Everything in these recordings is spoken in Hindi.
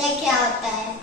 देखते हैं? क्या होता है।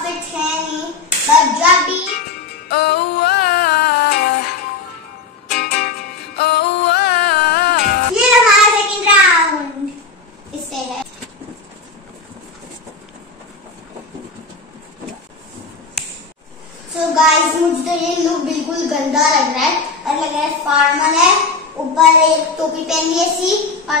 मुझे तो ये लुक बिल्कुल गंदा लग रहा है। और लग रहा है फार्मर है। ऊपर एक टोपी पहन ली ऐसी और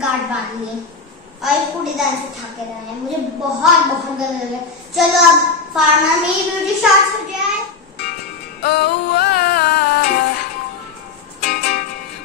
गार्ड बाँध लिए और एक कूड़ेदान से ठाके रहे हैं। मुझे बहुत बहुत गंदा लग रहा है। चलो अब फार्मर में ही ब्यूटी शॉट्स हो। जाए Oh,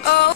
oh.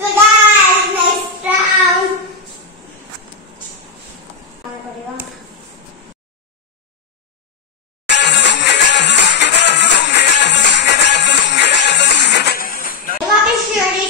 So guys, next round.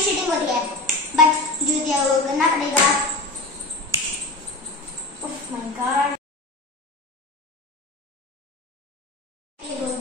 Cheating हो रही है। बट जो दिया वो करना पड़ेगा।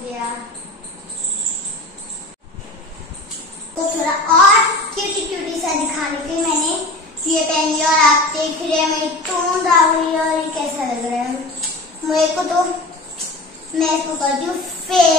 गया। तो थोड़ा और क्यूटी क्यूटी सा दिखाने के लिए मैंने ये पहन लिया और आप देख रहे हैं मेरी टोन है और ये कैसा लग रहा है। मेरे को तो मैं इसको करती हूँ फेल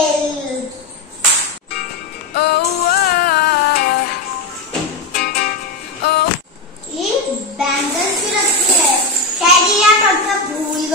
तो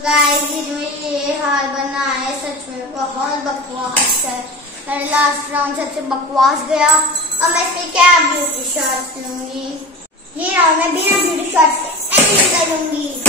गाइस ये मेरे ये हाल बना है, सच में बहुत बकवास है। लास्ट राउंड सबसे बकवास गया। अब मैं इसके क्या ब्यूटी शॉट्स लूँगी? ये राउंड मैं बिना ब्यूटी शॉट्स एंड करूँगी।